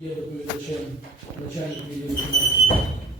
Є доповідачем начальник відділу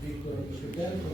Віктор Шевченко.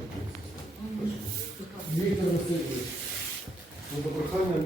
Віктор Васильович. Ну, За проханням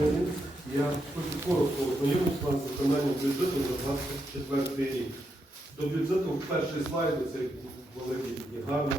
е, я хочу коротко ознайомитися вам з виконанням бюджету за 24 рік. До бюджету в перший слайд, цей великий і гарний.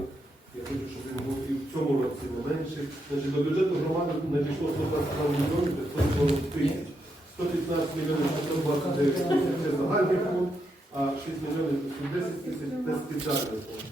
Я хочу, щоб він був і в цьому році не менший. Значить, до бюджету громади надійшло 122 мільйони 540 тисяч. 115 мільйонів 129 тисяч це загальний фонд, а 6 мільйонів 110 тисяч це спеціальний фонд.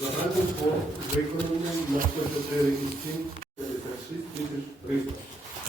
Загальний фонд виконаний на 104,7 56 тисяч 300.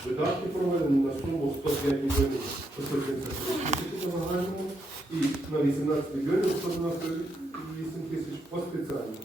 Видатки проведені на суму 105 мільйонів 673 тисячі на загальному і на 18 мільйонів 198 тисяч по спеціальному.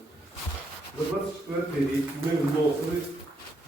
За 24 рік ми вносили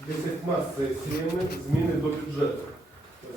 10 сесіями зміни до бюджету.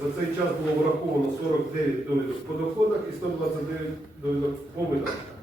За цей час було враховано 49 довідок по доходах і 129 довідок по видатках.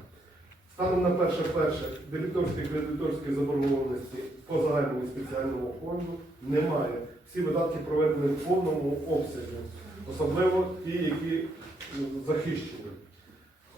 Станом на перше перше дебіторські і кредиторські заборгованості по загальному і спеціальному фонду немає. Всі видатки проведені в повному обсязі, особливо ті, які ну, захищені.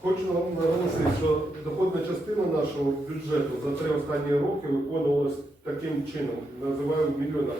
Хочу наголосити, що доходна частина нашого бюджету за три останні роки виконувалась таким чином, називаю в мільйонах.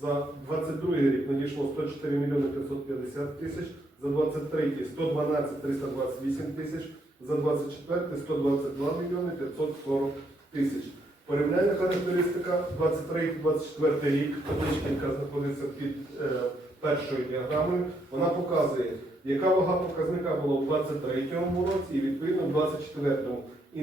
За 22 рік надійшло 104 мільйони 550 тисяч, за 23 112 328 тисяч, за 24 122 мільйони 540 тисяч. Порівняння характеристика 23-24 рік, табличка, яка знаходиться під е, першою діаграмою, вона показує, яка вага показника була в 23-му році і відповідно в 24-му. І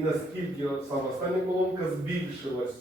наскільки саме остання колонка збільшилась,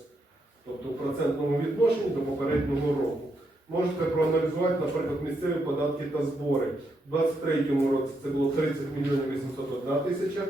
тобто в процентному відношенні до попереднього року. Можете проаналізувати, наприклад, місцеві податки та збори. У 23-му році це було 30 мільйонів 801 тисяча,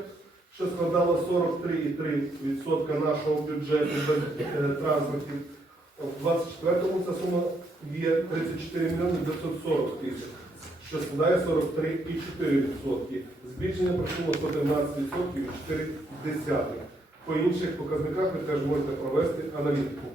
що складало 43,3% нашого бюджету без е, транспортів. В 24-му ця сума є 34 мільйони 940 тисяч, що складає 43,4%. Збільшення пройшло 113% і 4 По інших показниках ви теж можете провести аналітику.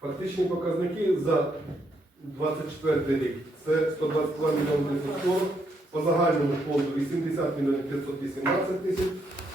Фактичні показники за 24 рік це 122 мільйони 940, по загальному фонду 80 мільйонів 518 тисяч,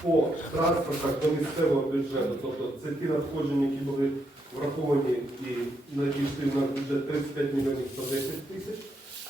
по транспортах до місцевого бюджету, тобто це ті надходження, які були враховані і надійшли на бюджет 35 мільйонів 110 тисяч,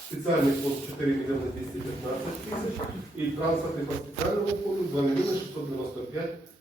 спеціальний фонд 4 мільйони 215 тисяч і транспортний по спеціальному фонду 2 мільйони 695 тисяч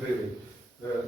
гривень. Е,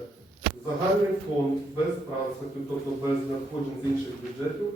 Загальний фонд без транспорту, тобто без надходжень з інших бюджетів,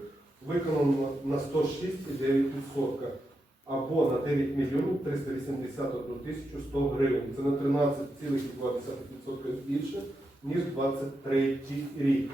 виконано на 106,9% або на 9 мільйонів 381 тисячу 100 гривень. Це на 13,2% більше, ніж 23 рік.